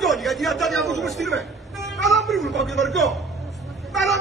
barko jika dia tanya aku semesti kena. Malam beri bulu pakai barko. Malam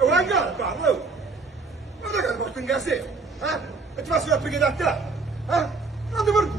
orang kan baru. Orang kan baru tinggal sih. Ha? Itu masih pergi doktor. Ha? Ada barko.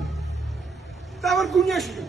Tá vergonhesque.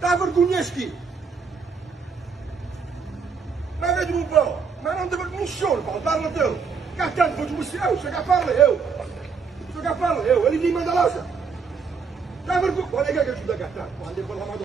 Tá vergonhesque. Mas é de um pau. Mas não deve um choro, pau. Parla teu. Cartão, vou te mostrar. Eu, chega a parla, eu. Chega a parla, eu. Ele nem manda loja. Tá vergonha. Olha que ajuda a cartão. Olha, vou lá,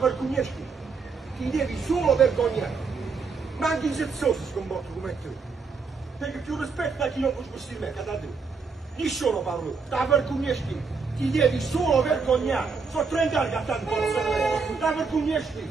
e ti devi solo vergognare. Ma anche in sezzoso si comporta come tu. Perché più rispetto da chi non può che da tu. Nessuno parlo, ti vergognesci. Ti devi solo vergognare. Sono 30 anni che tanto Ti vergognesci.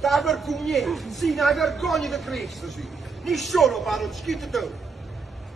Ti vergogni. Sì, una vergogna di Cristo, sì. Nessuno parla, scritto tu.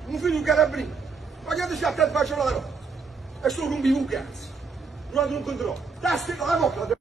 Un figlio di carabrino. Ma che ti stai a faccio la roba? E sono un un cazzo. Non lo incontrò. Dai, stai la bocca.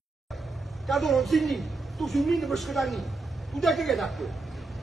Che tu non sei niente. Tu sei un niente per scordare niente. Tu dai che che da qui?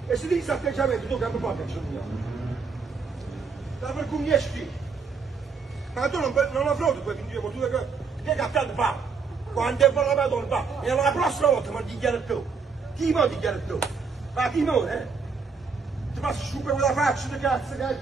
E se dici atteggiamento, tu capo poco, c'è un Da vergognesci. Ma tu non, non affronti quel video, tu che che cattato fa. Quando è per la Madonna. E la prossima volta mi dichiara tu. Chi mi dichiara tu? Ma chi non, eh? Ti faccio sciupere quella faccia di cazzo che hai.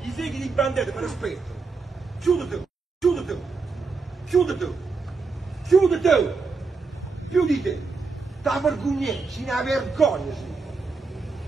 I segni di bandette per rispetto. Chiudi tu, chiudi tu, chiudi tu, chiudi tu, chiudi te. Sta vergogna, si ne vergogna, sì.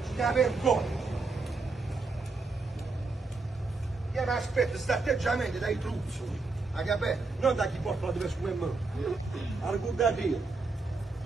Si ne vergogna. Io mi aspetto questo atteggiamento dai truzzoli, hai capito? Non da chi porta la diversa come me. Ha ricordato io.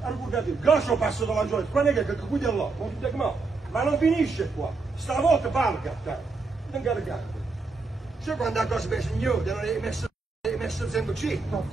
Ha ricordato io. Grosso passo dalla gioia, quando è che guidi là, non ti dico ma non finisce qua. Stavolta valga te. Non caricate. Sai quando la cosa per signore, non hai messo, hai messo sempre C? No,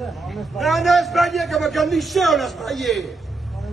ma non è sbagliato. come commissione a sbagliare.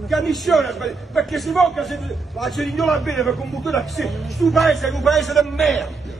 Commissione a sbagliare. Perché si che se la cerignola bene per da sé. Sto paese è un paese di merda.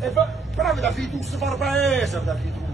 E fa, però da fiducia fare paese da fiducia.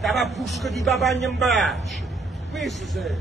Da va busca di papagna in bacio. Questo sei.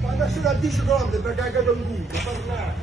Quando si da 10 km per cagare un buco, parlare.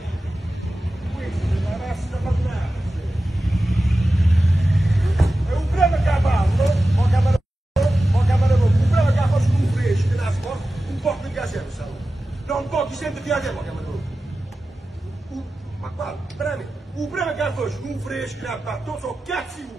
Questo la resta parlare. centro de viagem é logo, é Madruga. Qual? Brame. O Brame Cardoso, um fresco, já está todos ao cacete e o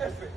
é feito.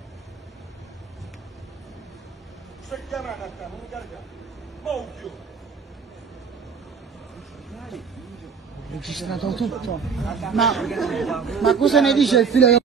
Você que quer nada, cara, não quero nada. Bom, tio. Registrato tutto, ma, ma cosa ne dice il figlio?